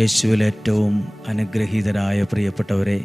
യേശുവിൽ ഏറ്റവും അനുഗ്രഹീതരായ പ്രിയപ്പെട്ടവരെ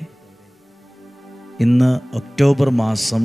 ഇന്ന് ഒക്ടോബർ മാസം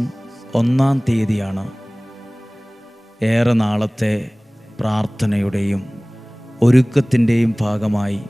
ഒന്നാം തീയതിയാണ് ഏറെ നാളത്തെ പ്രാർത്ഥനയുടെയും ഒരുക്കത്തിന്റെയും ഭാഗമായി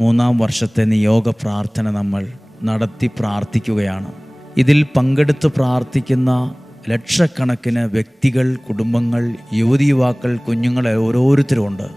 മൂന്നാം വർഷത്തെ നിയോഗ പ്രാർത്ഥന നമ്മൾ നടത്തി പ്രാർത്ഥിക്കുകയാണ്. ഇതിൽ പങ്കെടുത്ത് പ്രാർത്ഥിക്കുന്ന ലക്ഷക്കണക്കിന് വ്യക്തികൾ കുടുംബങ്ങൾ യുവതി യുവാക്കൾ കുഞ്ഞുങ്ങൾ ഓരോരുത്തരുമുണ്ട്.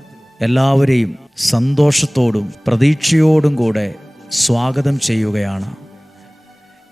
എല്ലാവരെയും സന്തോഷത്തോടും പ്രതീക്ഷയോടും കൂടെ സ്വാഗതം ചെയ്യുകയാണ്.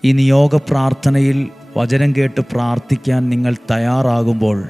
ഈ നിയോഗ പ്രാർത്ഥനയിൽ വചനം കേട്ട് പ്രാർത്ഥിക്കാൻ നിങ്ങൾ തയ്യാറാകുമ്പോൾ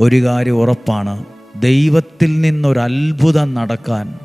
ഒരു കാര്യം ഉറപ്പാണ്. ദൈവത്തിൽ നിന്നൊരത്ഭുതം നടക്കാൻ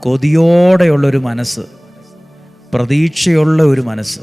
കൊതിയോടെയുള്ളൊരു മനസ്സ് പ്രതീക്ഷയുള്ള ഒരു മനസ്സ്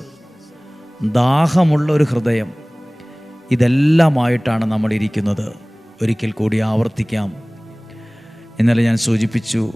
ദാഹമുള്ള ഒരു ഹൃദയം ഇതെല്ലാമായിട്ടാണ് നമ്മൾ ഇരിക്കുന്നത് ഒരിക്കൽ കൂടി ആവർത്തിക്കാം. ഇന്നലെ ഞാൻ സൂചിപ്പിച്ചു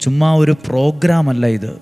ചുമ്മാ ഒരു പ്രോഗ്രാമല്ല ഇത്.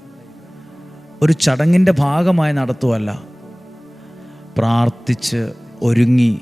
ഒരു ചടങ്ങിന്റെ ഭാഗമായി നടത്തുവല്ല. പ്രാർത്ഥിച്ച് ഒരുങ്ങി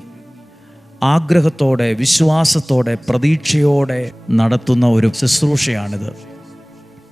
ആഗ്രഹത്തോടെ വിശ്വാസത്തോടെ പ്രതീക്ഷയോടെ നടത്തുന്ന ഒരു ശുശ്രൂഷയാണിത്.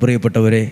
പ്രിയപ്പെട്ടവരെ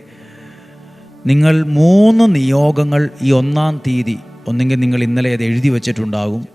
നിങ്ങൾ മൂന്ന് നിയോഗങ്ങൾ ഈ ഒന്നാം തീയതി ഒന്നെങ്കിൽ നിങ്ങൾ ഇന്നലെ അത് എഴുതി വച്ചിട്ടുണ്ടാകും.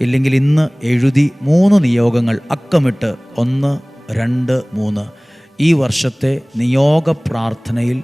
ഇല്ലെങ്കിൽ ഇന്ന് എഴുതി മൂന്ന് നിയോഗങ്ങൾ അക്കമിട്ട് ഒന്ന് രണ്ട് മൂന്ന്. ഈ വർഷത്തെ നിയോഗ പ്രാർത്ഥനയിൽ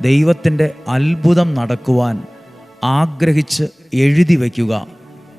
ദൈവത്തിന്റെ അത്ഭുതം നടക്കുവാൻ ആഗ്രഹിച്ച് എഴുതി വയ്ക്കുക.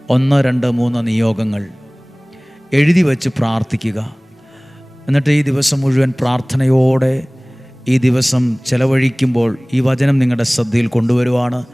ഒന്ന് രണ്ട് മൂന്ന് നിയോഗങ്ങൾ. എഴുതി വച്ച് പ്രാർത്ഥിക്കുക. എന്നിട്ട് ഈ ദിവസം മുഴുവൻ പ്രാർത്ഥനയോടെ ഈ ദിവസം ചെലവഴിക്കുമ്പോൾ ഈ വചനം നിങ്ങളുടെ ശ്രദ്ധയിൽ കൊണ്ടുവരുവാണ്.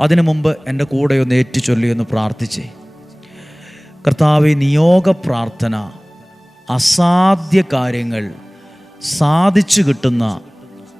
അതിനു മുമ്പ് എന്റെ കൂടെ ഒന്ന് ഏറ്റുചൊല്ലി ഒന്ന് പ്രാർത്ഥിച്ചേ. കർത്താവ് നിയോഗ പ്രാർത്ഥന അസാധ്യ കാര്യങ്ങൾ സാധിച്ചു കിട്ടുന്ന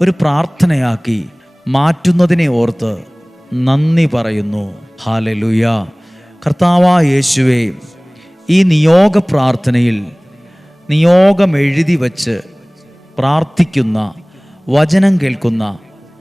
ഒരു പ്രാർത്ഥനയാക്കി മാറ്റുന്നതിനെ ഓർത്ത് നന്ദി പറയുന്നു. ഹാലലുയ കർത്താവ യേശുവേ ഈ നിയോഗ പ്രാർത്ഥനയിൽ നിയോഗം എഴുതി വച്ച് പ്രാർത്ഥിക്കുന്ന വചനം കേൾക്കുന്ന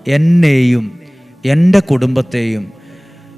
എന്നെയും എന്റെ കുടുംബത്തെയും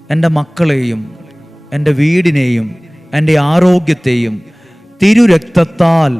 എന്റെ മക്കളെയും എന്റെ വീടിനെയും എന്റെ ആരോഗ്യത്തെയും തിരുരക്തത്താൽ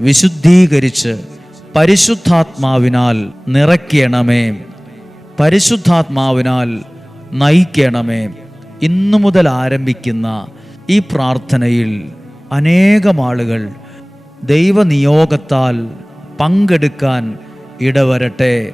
വിശുദ്ധീകരിച്ച് പരിശുദ്ധാത്മാവിനാൽ നിറയ്ക്കണമേ. പരിശുദ്ധാത്മാവിനാൽ നയിക്കണമേ. ഇന്നു മുതൽ ആരംഭിക്കുന്ന ഈ പ്രാർത്ഥനയിൽ അനേകം ആളുകൾ ദൈവനിയോഗത്താൽ പങ്കെടുക്കാൻ ഇടവരട്ടെ.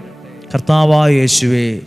കർത്താവായ യേശുവേ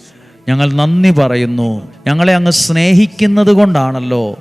ഞങ്ങൾ നന്ദി പറയുന്നു. ഞങ്ങളെ അങ്ങ് സ്നേഹിക്കുന്നത് കൊണ്ടാണല്ലോ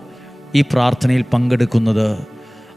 ഈ പ്രാർത്ഥനയിൽ പങ്കെടുക്കുന്നത്.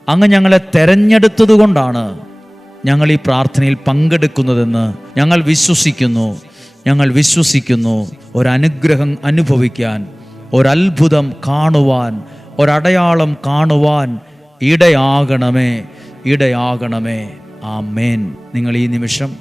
അങ്ങ് ഞങ്ങളെ തെരഞ്ഞെടുത്തത് കൊണ്ടാണ്. ഞങ്ങൾ ഈ പ്രാർത്ഥനയിൽ പങ്കെടുക്കുന്നതെന്ന് ഞങ്ങൾ വിശ്വസിക്കുന്നു. ഞങ്ങൾ വിശ്വസിക്കുന്നു ഒരനുഗ്രഹം അനുഭവിക്കാൻ ഒരത്ഭുതം കാണുവാൻ ഒരടയാളം കാണുവാൻ ഇടയാകണമേ ഇടയാകണമേ. ആ മേൻ നിങ്ങൾ ഈ നിമിഷം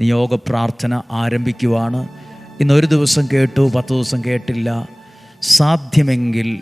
നിയോഗ പ്രാർത്ഥന ആരംഭിക്കുവാണ്. ഇന്ന് ഒരു ദിവസം കേട്ടു പത്ത് ദിവസം കേട്ടില്ല. സാധ്യമെങ്കിൽ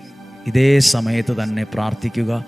ഇതേ സമയത്ത് തന്നെ പ്രാർത്ഥിക്കുക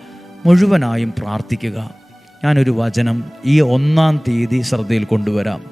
മുഴുവനായും പ്രാർത്ഥിക്കുക. ഞാനൊരു വചനം ഈ ഒന്നാം തീയതി ശ്രദ്ധയിൽ കൊണ്ടുവരാം.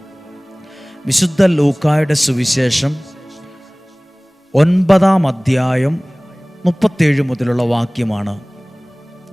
വിശുദ്ധ ലൂക്കായുടെ സുവിശേഷം ഒൻപതാം അധ്യായം മുപ്പത്തേഴ് മുതലുള്ള വാക്യമാണ്.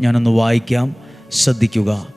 ഞാനൊന്ന് വായിക്കാം ശ്രദ്ധിക്കുക.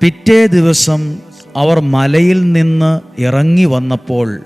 പിറ്റേ ദിവസം അവർ മലയിൽ നിന്ന് ഇറങ്ങി വന്നപ്പോൾ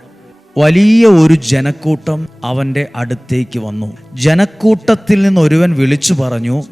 വലിയ ഒരു ജനക്കൂട്ടം അവന്റെ അടുത്തേക്ക് വന്നു. ജനക്കൂട്ടത്തിൽ നിന്ന് ഒരുവൻ വിളിച്ചു പറഞ്ഞു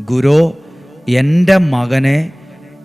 ഗുരു എന്റെ മകനെ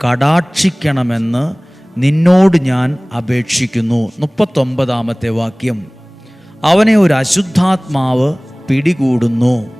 കടാക്ഷിക്കണമെന്ന് നിന്നോട് ഞാൻ അപേക്ഷിക്കുന്നു. മുപ്പത്തൊമ്പതാമത്തെ വാക്യം. അവനെ ഒരു അശുദ്ധാത്മാവ് പിടികൂടുന്നു.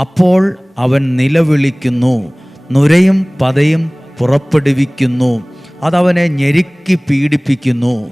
അപ്പോൾ അവൻ നിലവിളിക്കുന്നു. നുരയും പതയും പുറപ്പെടുവിക്കുന്നു. അതവനെ ഞെരുക്കി പീഡിപ്പിക്കുന്നു.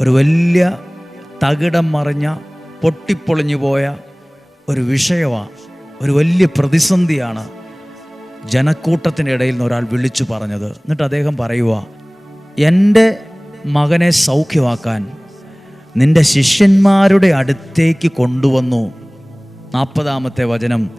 ഒരു വലിയ തകിടം മറിഞ്ഞ പൊട്ടിപ്പൊളിഞ്ഞു പോയ ഒരു വിഷയമാണ് ഒരു വലിയ പ്രതിസന്ധിയാണ് ജനക്കൂട്ടത്തിന്റെ ഇടയിൽ നിന്ന് ഒരാൾ വിളിച്ചു പറഞ്ഞത്. എന്നിട്ട് അദ്ദേഹം പറയുക എന്റെ മകനെ സൗഖ്യമാക്കാൻ നിന്റെ ശിഷ്യന്മാരുടെ അടുത്തേക്ക് കൊണ്ടുവന്നു. നാൽപ്പതാമത്തെ വചനം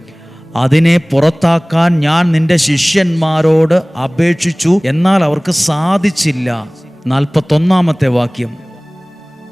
അതിനെ പുറത്താക്കാൻ ഞാൻ നിന്റെ ശിഷ്യന്മാരോട് അപേക്ഷിച്ചു. എന്നാൽ അവർക്ക് സാധിച്ചില്ല. നാൽപ്പത്തൊന്നാമത്തെ വാക്യം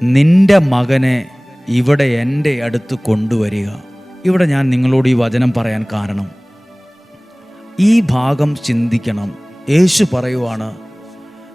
നിന്റെ മകനെ ഇവിടെ എന്റെ അടുത്ത് കൊണ്ടുവരിക. ഇവിടെ ഞാൻ നിങ്ങളോട് ഈ വചനം പറയാൻ കാരണം ഈ ഭാഗം ചിന്തിക്കണം. യേശു പറയുവാണ്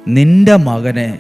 നിന്റെ മകനെ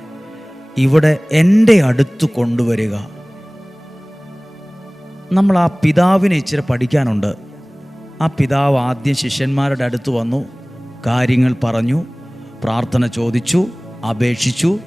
ഇവിടെ എന്റെ അടുത്ത് കൊണ്ടുവരിക. നമ്മൾ ആ പിതാവിനെ ഇച്ചിരി പഠിക്കാനുണ്ട്. ആ പിതാവ് ആദ്യം ശിഷ്യന്മാരുടെ അടുത്ത് വന്നു കാര്യങ്ങൾ പറഞ്ഞു പ്രാർത്ഥന ചോദിച്ചു അപേക്ഷിച്ചു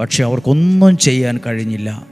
പക്ഷെ അവർക്കൊന്നും ചെയ്യാൻ കഴിഞ്ഞില്ല.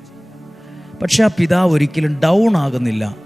പക്ഷെ ആ പിതാവ് ഒരിക്കലും ഡൗൺ ആകുന്നില്ല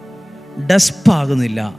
ഡെസ്പാകുന്നില്ല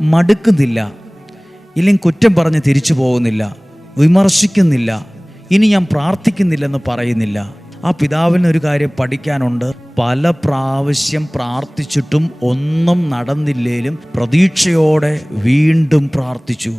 മടുക്കുന്നില്ല. ഇല്ലെങ്കിൽ കുറ്റം പറഞ്ഞ് തിരിച്ചു പോകുന്നില്ല വിമർശിക്കുന്നില്ല ഇനി ഞാൻ പ്രാർത്ഥിക്കുന്നില്ലെന്ന് പറയുന്നില്ല. ആ പിതാവിന് ഒരു കാര്യം പഠിക്കാനുണ്ട്. പല പ്രാവശ്യം പ്രാർത്ഥിച്ചിട്ടും ഒന്നും നടന്നില്ലേലും പ്രതീക്ഷയോടെ വീണ്ടും പ്രാർത്ഥിച്ചു.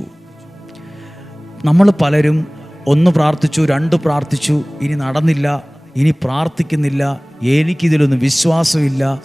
നമ്മൾ പലരും ഒന്ന് പ്രാർത്ഥിച്ചു രണ്ട് പ്രാർത്ഥിച്ചു ഇനി നടന്നില്ല ഇനി പ്രാർത്ഥിക്കുന്നില്ല എനിക്കിതിലൊന്നും വിശ്വാസമില്ല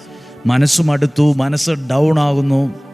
മനസ്സുമടുത്തു മനസ്സ് ഡൗൺ ആകുന്നു.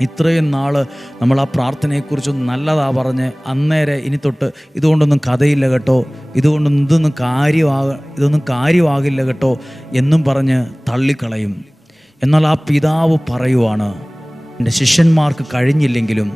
ഇത്രയും നാൾ നമ്മൾ ആ പ്രാർത്ഥനയെക്കുറിച്ച് നല്ലതാ പറഞ്ഞ് അന്നേരെ ഇനി തൊട്ട് ഇതുകൊണ്ടൊന്നും കഥയില്ല കേട്ടോ. ഇതുകൊണ്ടൊന്നും ഇതൊന്നും കാര്യമാക ഇതൊന്നും കാര്യമാകില്ല കേട്ടോ എന്നും പറഞ്ഞ് തള്ളിക്കളയും. എന്നാൽ ആ പിതാവ് പറയുവാണ് എന്റെ ശിഷ്യന്മാർക്ക് കഴിഞ്ഞില്ലെങ്കിലും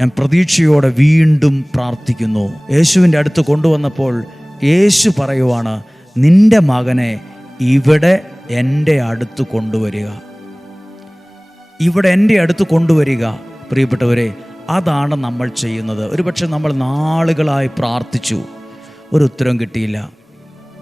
ഞാൻ പ്രതീക്ഷയോടെ വീണ്ടും പ്രാർത്ഥിക്കുന്നു. യേശുവിന്റെ അടുത്ത് കൊണ്ടുവന്നപ്പോൾ യേശു പറയുവാണ് നിന്റെ മകനെ ഇവിടെ എന്റെ അടുത്ത് കൊണ്ടുവരിക. ഇവിടെ എന്റെ അടുത്ത് കൊണ്ടുവരിക പ്രിയപ്പെട്ടവരെ അതാണ് നമ്മൾ ചെയ്യുന്നത്. ഒരുപക്ഷെ നമ്മൾ നാളുകളായി പ്രാർത്ഥിച്ചു ഒരു ഉത്തരം കിട്ടിയില്ല.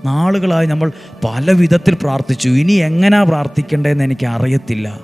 നാളുകളായി നമ്മൾ പല വിധത്തിൽ പ്രാർത്ഥിച്ചു. ഇനി എങ്ങനെയാ പ്രാർത്ഥിക്കേണ്ടതെന്ന് എനിക്ക് അറിയത്തില്ല.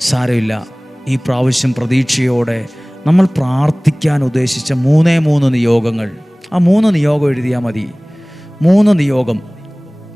സാരമില്ല. ഈ പ്രാവശ്യം പ്രതീക്ഷയോടെ നമ്മൾ പ്രാർത്ഥിക്കാൻ ഉദ്ദേശിച്ച മൂന്നേ മൂന്ന് നിയോഗങ്ങൾ. ആ മൂന്ന് നിയോഗം എഴുതിയാൽ മതി. മൂന്ന് നിയോഗം.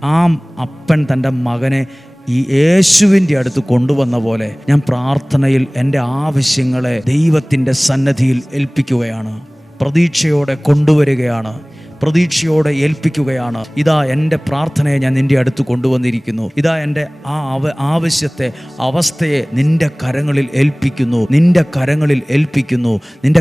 ആ അപ്പൻ തന്റെ മകനെ ഈ യേശുവിന്റെ അടുത്ത് കൊണ്ടുവന്ന പോലെ ഞാൻ പ്രാർത്ഥനയിൽ എന്റെ ആവശ്യങ്ങളെ ദൈവത്തിന്റെ സന്നദ്ധിയിൽ ഏൽപ്പിക്കുകയാണ്. പ്രതീക്ഷയോടെ കൊണ്ടുവരികയാണ്. പ്രതീക്ഷയോടെ ഏൽപ്പിക്കുകയാണ്. ഇതാ എന്റെ പ്രാർത്ഥനയെ ഞാൻ നിന്റെ അടുത്ത് കൊണ്ടുവന്നിരിക്കുന്നു. ഇതാ എന്റെ ആ ആവശ്യത്തെ അവസ്ഥയെ നിന്റെ കരങ്ങളിൽ ഏൽപ്പിക്കുന്നു. നിന്റെ കരങ്ങളിൽ ഏൽപ്പിക്കുന്നു. നിന്റെ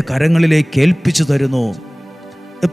കരങ്ങളിലേക്ക് ഏൽപ്പിച്ചു തരുന്നു.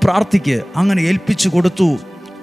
പ്രാർത്ഥിക്ക്. അങ്ങനെ ഏൽപ്പിച്ചു കൊടുത്തു.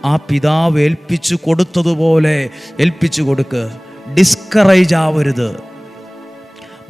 ആ പിതാവ് ഏൽപ്പിച്ചു കൊടുത്തതുപോലെ ഏൽപ്പിച്ചു കൊടുക്ക്. ഡിസ്കറേജ് ആവരുത്.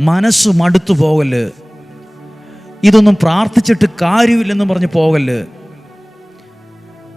മനസ്സ് മടുത്തു പോകൽ. ഇതൊന്നും പ്രാർത്ഥിച്ചിട്ട് കാര്യമില്ലെന്ന് പറഞ്ഞ് പോകൽ.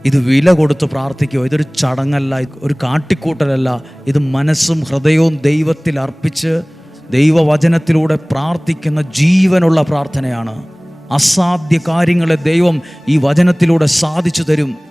ഇത് വില കൊടുത്ത് പ്രാർത്ഥിക്കുക. ഇതൊരു ചടങ്ങല്ല ഒരു കാട്ടിക്കൂട്ടലല്ല. ഇത് മനസ്സും ഹൃദയവും ദൈവത്തിൽ അർപ്പിച്ച് ദൈവവചനത്തിലൂടെ പ്രാർത്ഥിക്കുന്ന ജീവനുള്ള പ്രാർത്ഥനയാണ്. അസാധ്യ കാര്യങ്ങളെ ദൈവം ഈ വചനത്തിലൂടെ സാധിച്ചു തരും.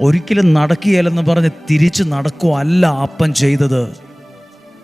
ഒരിക്കലും നടക്കുകയില്ലെന്ന് പറഞ്ഞ് തിരിച്ച് നടക്കുവല്ല അപ്പൻ ചെയ്തത്.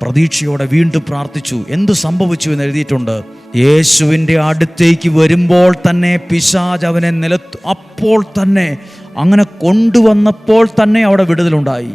പ്രതീക്ഷയോടെ വീണ്ടും പ്രാർത്ഥിച്ചു. എന്ത് സംഭവിച്ചു എന്ന് എഴുതിയിട്ടുണ്ട്. യേശുവിന്റെ അടുത്തേക്ക് വരുമ്പോൾ തന്നെ പിശാജ് അവനെ നിലത്ത് അപ്പോൾ തന്നെ അങ്ങനെ കൊണ്ടുവന്നപ്പോൾ തന്നെ അവിടെ വിടുതലുണ്ടായി.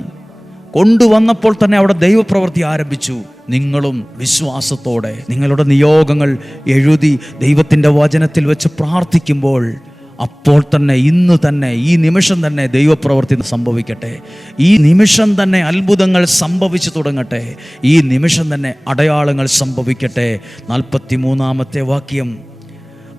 കൊണ്ടുവന്നപ്പോൾ തന്നെ അവിടെ ദൈവപ്രവൃത്തി ആരംഭിച്ചു. നിങ്ങളും വിശ്വാസത്തോടെ നിങ്ങളുടെ നിയോഗങ്ങൾ എഴുതി ദൈവത്തിന്റെ വചനത്തിൽ വെച്ച് പ്രാർത്ഥിക്കുമ്പോൾ അപ്പോൾ തന്നെ ഇന്ന് തന്നെ ഈ നിമിഷം തന്നെ ദൈവപ്രവൃത്തി സംഭവിക്കട്ടെ. ഈ നിമിഷം തന്നെ അത്ഭുതങ്ങൾ സംഭവിച്ചു തുടങ്ങട്ടെ. ഈ നിമിഷം തന്നെ അടയാളങ്ങൾ സംഭവിക്കട്ടെ. നാൽപ്പത്തി മൂന്നാമത്തെ വാക്യം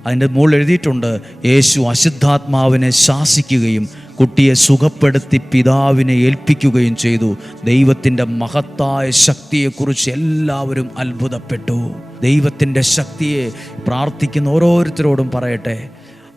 അതിന്റെ മുകളിൽ എഴുതിയിട്ടുണ്ട്. യേശു അശുദ്ധാത്മാവിനെ ശാസിക്കുകയും കുട്ടിയെ സുഖപ്പെടുത്തി പിതാവിനെ ഏൽപ്പിക്കുകയും ചെയ്തു. ദൈവത്തിന്റെ മഹത്തായ ശക്തിയെക്കുറിച്ച് എല്ലാവരും അത്ഭുതപ്പെട്ടു. ദൈവത്തിന്റെ ശക്തിയെ പ്രാർത്ഥിക്കുന്ന ഓരോരുത്തരോടും പറയട്ടെ.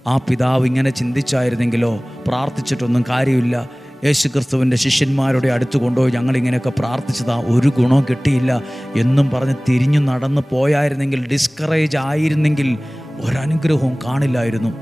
ആ പിതാവ് ഇങ്ങനെ ചിന്തിച്ചായിരുന്നെങ്കിലോ പ്രാർത്ഥിച്ചിട്ടൊന്നും കാര്യമില്ല. യേശു ക്രിസ്തുവിന്റെ ശിഷ്യന്മാരുടെ അടുത്ത് കൊണ്ടുപോയി ഞങ്ങളിങ്ങനെയൊക്കെ പ്രാർത്ഥിച്ചതാ ഒരു ഗുണവും കിട്ടിയില്ല എന്നും പറഞ്ഞ് തിരിഞ്ഞു നടന്ന് പോയായിരുന്നെങ്കിൽ ഡിസ്കറേജ് ആയിരുന്നെങ്കിൽ ഒരനുഗ്രഹവും കാണില്ലായിരുന്നു.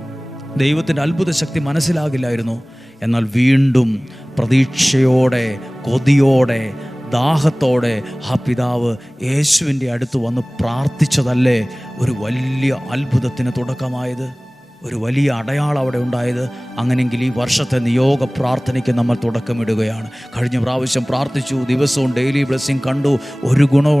ദൈവത്തിന്റെ അത്ഭുത ശക്തി മനസ്സിലാകില്ലായിരുന്നു. എന്നാൽ വീണ്ടും പ്രതീക്ഷയോടെ കൊതിയോടെ ദാഹത്തോടെ ആ പിതാവ് യേശുവിന്റെ അടുത്ത് വന്ന് പ്രാർത്ഥിച്ചതല്ലേ ഒരു വലിയ അത്ഭുതത്തിന് തുടക്കമായത്? ഒരു വലിയ അടയാളം അവിടെ ഉണ്ടായത്. അങ്ങനെങ്കിൽ ഈ വർഷത്തെ നിയോഗ പ്രാർത്ഥനയ്ക്ക് നമ്മൾ തുടക്കമിടുകയാണ്. കഴിഞ്ഞ പ്രാവശ്യം പ്രാർത്ഥിച്ചു ദിവസവും ഡെയിലി ബ്ലെസ്സിങ് കണ്ടു. ഒരു ഗുണവും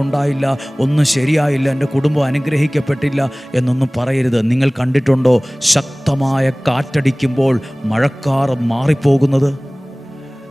ഉണ്ടായില്ല ഒന്നും ശരിയായില്ല എന്റെ കുടുംബം അനുഗ്രഹിക്കപ്പെട്ടില്ല എന്നൊന്നും പറയരുത്. നിങ്ങൾ കണ്ടിട്ടുണ്ടോ? ശക്തമായ കാറ്റടിക്കുമ്പോൾ മഴക്കാർ മാറിപ്പോകുന്നത്?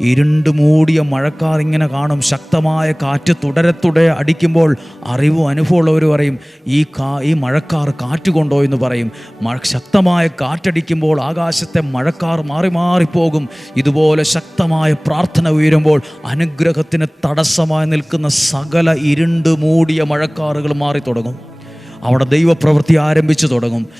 ഇരുണ്ട് മൂടിയ മഴക്കാർ ഇങ്ങനെ കാണും. ശക്തമായ കാറ്റ് തുടരെ തുടരെ അടിക്കുമ്പോൾ അറിവും അനുഭവമുള്ളവർ പറയും ഈ കാ ഈ മഴക്കാർ കാറ്റ് കൊണ്ടോ എന്ന് പറയും. മഴ ശക്തമായ കാറ്റടിക്കുമ്പോൾ ആകാശത്തെ മഴക്കാർ മാറി മാറിപ്പോകും ഇതുപോലെ ശക്തമായ പ്രാർത്ഥന ഉയരുമ്പോൾ അനുഗ്രഹത്തിന് തടസ്സമായി നിൽക്കുന്ന സകല ഇരുണ്ടു മൂടിയ മഴക്കാറുകൾ മാറി തുടങ്ങും. അവിടെ ദൈവപ്രവൃത്തി ആരംഭിച്ചു തുടങ്ങും.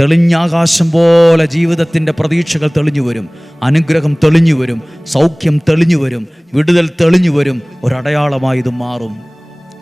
തെളിഞ്ഞാകാശം പോലെ ജീവിതത്തിന്റെ പ്രതീക്ഷകൾ തെളിഞ്ഞു വരും. അനുഗ്രഹം തെളിഞ്ഞു വരും. സൗഖ്യം തെളിഞ്ഞു വരും. വിടുതൽ തെളിഞ്ഞു വരും. ഒരടയാളമായി ഇത് മാറും.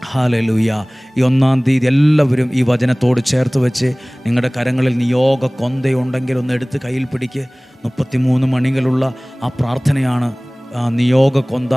ഹാലലൂയ ഈ ഒന്നാം തീയതി എല്ലാവരും ഈ വചനത്തോട് ചേർത്ത് വെച്ച് നിങ്ങളുടെ കരങ്ങളിൽ നിയോഗ കൊന്തയുണ്ടെങ്കിൽ ഒന്ന് എടുത്ത് കയ്യിൽ പിടിക്ക്. മുപ്പത്തിമൂന്ന് മണികളുള്ള ആ പ്രാർത്ഥനയാണ് നിയോഗ കൊന്ത.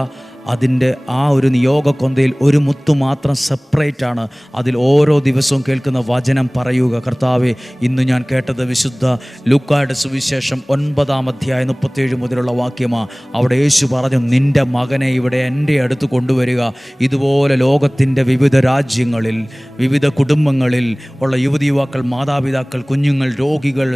അതിന്റെ ആ ഒരു നിയോഗ കൊന്തയിൽ ഒരു മുത്തു മാത്രം സെപ്പറേറ്റ് ആണ് അതിൽ ഓരോ ദിവസവും കേൾക്കുന്ന വചനം പറയുക. കർത്താവെ ഇന്ന് ഞാൻ കേട്ടത് വിശുദ്ധ ലൂക്കായുടെ സുവിശേഷം ഒൻപതാം അധ്യായം മുപ്പത്തേഴ് മുതലുള്ള വാക്യമാണ് അവിടെ യേശു പറഞ്ഞു നിന്റെ മകനെ ഇവിടെ എന്റെ അടുത്ത് കൊണ്ടുവരിക. ഇതുപോലെ ലോകത്തിന്റെ വിവിധ രാജ്യങ്ങളിൽ വിവിധ കുടുംബങ്ങളിൽ ഉള്ള യുവതി യുവാക്കൾ മാതാപിതാക്കൾ കുഞ്ഞുങ്ങൾ രോഗികൾ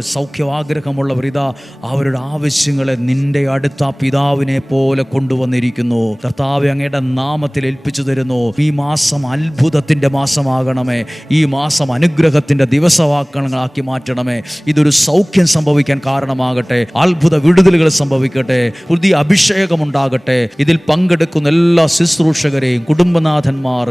സൗഖ്യവാഗ്രഹമുള്ളവർ ഇതാ അവരുടെ ആവശ്യങ്ങളെ നിന്റെ അടുത്ത പിതാവിനെ പോലെ കൊണ്ടുവന്നിരിക്കുന്നു. കർത്താവ് അങ്ങയുടെ നാമത്തിൽ ഏൽപ്പിച്ചു തരുന്നു. ഈ മാസം അത്ഭുതത്തിന്റെ മാസമാകണമേ. ഈ മാസം അനുഗ്രഹത്തിന്റെ ദിവസവാക്കണങ്ങളാക്കി മാറ്റണമേ. ഇതൊരു സൗഖ്യം സംഭവിക്കാൻ കാരണമാകട്ടെ. അത്ഭുത വിടുതലുകൾ സംഭവിക്കട്ടെ. പുതിയ അഭിഷേകം ഉണ്ടാകട്ടെ ഇതിൽ പങ്കെടുക്കുന്ന എല്ലാ ശുശ്രൂഷകരെയും കുടുംബനാഥന്മാർ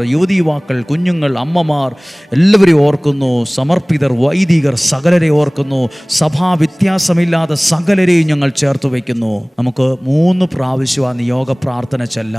യുവതീവാക്കൾ കുഞ്ഞുങ്ങൾ അമ്മമാർ എല്ലാവരെയും ഓർക്കുന്നു. സമർപ്പിതർ വൈദികർ സകലരെ ഓർക്കുന്നു. സഭാ വ്യത്യാസമില്ലാതെ സകലരെയും ഞങ്ങൾ ചേർത്ത് വയ്ക്കുന്നു. നമുക്ക് മൂന്ന് പ്രാവശ്യം ആ നിയോഗ പ്രാർത്ഥന ചെല്ലാം.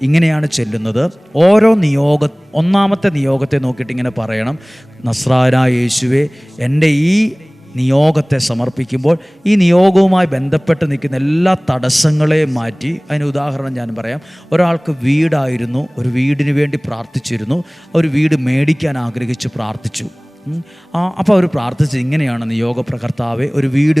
ഇങ്ങനെയാണ് ചെല്ലുന്നത്. ഓരോ നിയോഗ ഒന്നാമത്തെ നിയോഗത്തെ നോക്കിയിട്ട് ഇങ്ങനെ പറയണം. നസ്രാര യേശുവെ എന്റെ ഈ നിയോഗത്തെ സമർപ്പിക്കുമ്പോൾ ഈ നിയോഗവുമായി ബന്ധപ്പെട്ട് നിൽക്കുന്ന എല്ലാ തടസ്സങ്ങളെയും മാറ്റി അതിന് ഉദാഹരണം ഞാൻ പറയാം. ഒരാൾക്ക് വീടായിരുന്നു ഒരു വീടിന് വേണ്ടി പ്രാർത്ഥിച്ചിരുന്നു. ഒരു വീട് മേടിക്കാൻ ആഗ്രഹിച്ച് പ്രാർത്ഥിച്ചു. അപ്പോൾ അവർ പ്രാർത്ഥിച്ച് ഇങ്ങനെയാണ് നിയോഗ പ്രകർത്താവെ ഒരു വീട്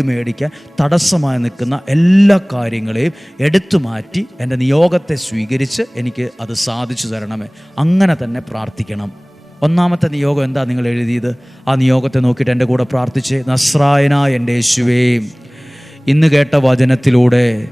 മേടിക്കാൻ തടസ്സമായി നിൽക്കുന്ന എല്ലാ കാര്യങ്ങളെയും എടുത്തു മാറ്റി എന്റെ നിയോഗത്തെ സ്വീകരിച്ച് എനിക്ക് അത് സാധിച്ചു തരണമേ. അങ്ങനെ തന്നെ പ്രാർത്ഥിക്കണം. ഒന്നാമത്തെ നിയോഗം എന്താ നിങ്ങൾ എഴുതിയത്? ആ നിയോഗത്തെ നോക്കിയിട്ട് എന്റെ കൂടെ പ്രാർത്ഥിച്ച്. നസ്രായന എന്റെ യേശുവേ ഇന്ന് കേട്ട വചനത്തിലൂടെ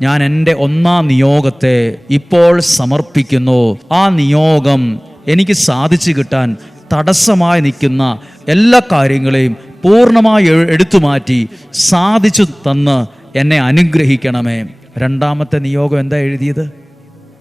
ഞാൻ എന്റെ ഒന്നാം നിയോഗത്തെ ഇപ്പോൾ സമർപ്പിക്കുന്നു. ആ നിയോഗം എനിക്ക് സാധിച്ചു കിട്ടാൻ തടസ്സമായി നിൽക്കുന്ന എല്ലാ കാര്യങ്ങളെയും പൂർണമായി എടുത്തു മാറ്റി സാധിച്ചു തന്ന് എന്നെ അനുഗ്രഹിക്കണമേ. രണ്ടാമത്തെ നിയോഗം എന്താ എഴുതിയത്?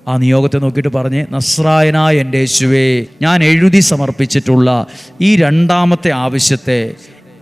ആ നിയോഗത്തെ നോക്കിയിട്ട് പറഞ്ഞ് നസ്രായനായ എന്റെ യേശുവേ ഞാൻ എഴുതി സമർപ്പിച്ചിട്ടുള്ള ഈ രണ്ടാമത്തെ ആവശ്യത്തെ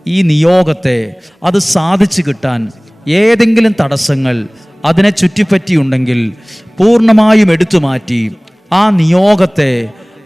ഈ നിയോഗത്തെ അത് സാധിച്ചു കിട്ടാൻ ഏതെങ്കിലും തടസ്സങ്ങൾ അതിനെ ചുറ്റിപ്പറ്റിയുണ്ടെങ്കിൽ പൂർണമായും എടുത്തു മാറ്റി ആ നിയോഗത്തെ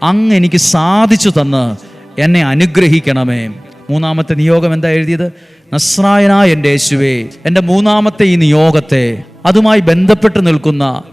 അങ്ങ് എനിക്ക് സാധിച്ചു തന്ന് എന്നെ അനുഗ്രഹിക്കണമേ. മൂന്നാമത്തെ നിയോഗം എന്താ എഴുതിയത്? നസ്രായനായ എന്റെ യേശുവേ എന്റെ മൂന്നാമത്തെ ഈ നിയോഗത്തെ അതുമായി ബന്ധപ്പെട്ട് നിൽക്കുന്ന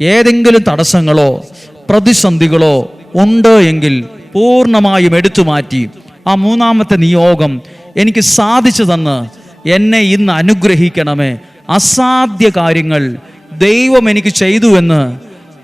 ഏതെങ്കിലും തടസ്സങ്ങളോ പ്രതിസന്ധികളോ ഉണ്ട് എങ്കിൽ പൂർണമായും എടുത്തു മാറ്റി ആ മൂന്നാമത്തെ നിയോഗം എനിക്ക് സാധിച്ചു തന്ന് എന്നെ ഇന്ന് അനുഗ്രഹിക്കണമേ. അസാധ്യ കാര്യങ്ങൾ ദൈവം എനിക്ക് ചെയ്തു എന്ന്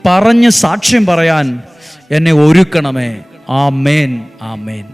പറഞ്ഞ് സാക്ഷ്യം പറയാൻ എന്നെ ഒരുക്കണമേ. ആ മേൻ ആ മേൻ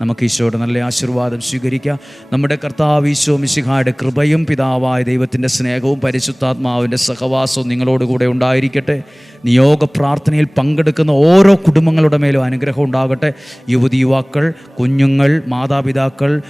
നമുക്ക് ഈശോയുടെ നല്ല ആശീർവാദം സ്വീകരിക്കാം. നമ്മുടെ കർത്താവ് ഈശോ മിശിഹായുടെ കൃപയും പിതാവായ ദൈവത്തിന്റെ സ്നേഹവും പരിശുദ്ധാത്മാവിന്റെ സഹവാസവും നിങ്ങളോട് കൂടെ ഉണ്ടായിരിക്കട്ടെ. നിയോഗ പ്രാർത്ഥനയിൽ പങ്കെടുക്കുന്ന ഓരോ കുടുംബങ്ങളുടെ മേലും അനുഗ്രഹം ഉണ്ടാകട്ടെ. യുവതി യുവാക്കൾ കുഞ്ഞുങ്ങൾ മാതാപിതാക്കൾ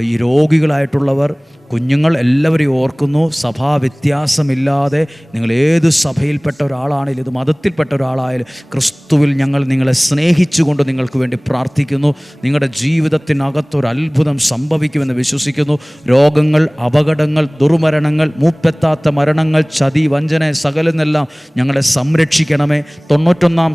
ഈ രോഗികളായിട്ടുള്ളവർ കുഞ്ഞുങ്ങൾ എല്ലാവരെയും ഓർക്കുന്നു. സഭാ വ്യത്യാസമില്ലാതെ നിങ്ങൾ ഏത് സഭയിൽപ്പെട്ട ഒരാളാണെങ്കിലും ഏത് മതത്തിൽപ്പെട്ട ഒരാളായാലും ക്രിസ്തുവിൽ ഞങ്ങൾ നിങ്ങളെ സ്നേഹിച്ചുകൊണ്ട് നിങ്ങൾക്ക് വേണ്ടി പ്രാർത്ഥിക്കുന്നു. നിങ്ങളുടെ ജീവിതത്തിനകത്തൊരു അത്ഭുതം സംഭവിക്കുമെന്ന് വിശ്വസിക്കുന്നു. രോഗങ്ങൾ അപകടങ്ങൾ ദുർമരണങ്ങൾ മൂപ്പെത്താത്ത മരണങ്ങൾ ചതി വഞ്ചന സകലെന്നെല്ലാം ഞങ്ങളെ സംരക്ഷിക്കണമേ. തൊണ്ണൂറ്റൊന്നാം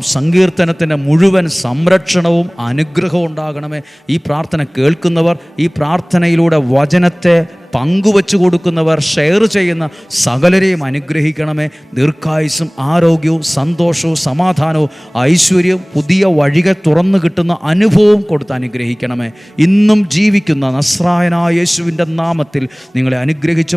സങ്കീർത്തനത്തിന്റെ മുഴുവൻ സംരക്ഷണവും അനുഗ്രഹവും ഉണ്ടാകണമേ. ഈ പ്രാർത്ഥന കേൾക്കുന്നവർ ഈ പ്രാർത്ഥനയിലൂടെ വചനത്തെ പങ്കുവച്ചു കൊടുക്കുന്നവർ ഷെയർ ചെയ്യുന്ന സകലരെയും അനുഗ്രഹിക്കണമേ. ദീർഘായുസും ആരോഗ്യവും സന്തോഷവും സമാധാനവും ഐശ്വര്യവും പുതിയ വഴികൾ തുറന്നു കിട്ടുന്ന അനുഭവവും കൊടുത്ത് അനുഗ്രഹിക്കണമേ. ഇന്നും ജീവിക്കുന്ന നസ്രായനായ യേശുവിന്റെ നാമത്തിൽ നിങ്ങളെ അനുഗ്രഹിച്ച്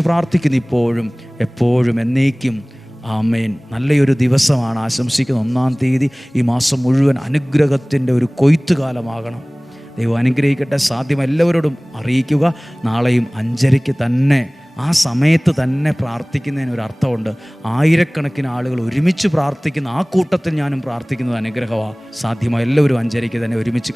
പ്രാർത്ഥിക്കുന്നു ഇപ്പോഴും എപ്പോഴും എന്നേക്കും. ആമേൻ. നല്ലൊരു ദിവസമാണ്. ആശംസിക്കുന്ന. ഒന്നാം തീയതി ഈ മാസം മുഴുവൻ അനുഗ്രഹത്തിന്റെ ഒരു കൊയ്ത്തുകാലമാകണം. ദൈവം അനുഗ്രഹിക്കട്ടെ. സാധ്യം എല്ലാവരോടും അറിയിക്കുക. നാളെയും അഞ്ചരയ്ക്ക് തന്നെ ആ സമയത്ത് തന്നെ പ്രാർത്ഥിക്കുന്നതിന് ഒരു അർത്ഥമുണ്ട്. ആയിരക്കണക്കിന് ആളുകൾ ഒരുമിച്ച് പ്രാർത്ഥിക്കുന്ന ആ കൂട്ടത്തിൽ ഞാനും പ്രാർത്ഥിക്കുന്നത് അനുഗ്രഹമാണ് സാധ്യമായ എല്ലാവരും അഞ്ചരയ്ക്ക് തന്നെ ഒരുമിച്ച്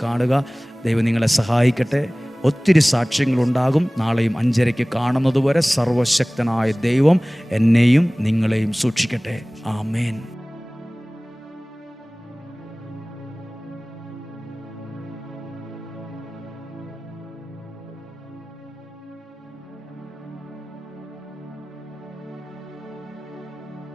കാണുക. ദൈവം നിങ്ങളെ സഹായിക്കട്ടെ. ഒത്തിരി സാക്ഷ്യങ്ങളുണ്ടാകും. നാളെയും അഞ്ചരയ്ക്ക് കാണുന്നതുവരെ സർവശക്തനായ ദൈവം എന്നെയും നിങ്ങളെയും സൂക്ഷിക്കട്ടെ. ആമേൻ.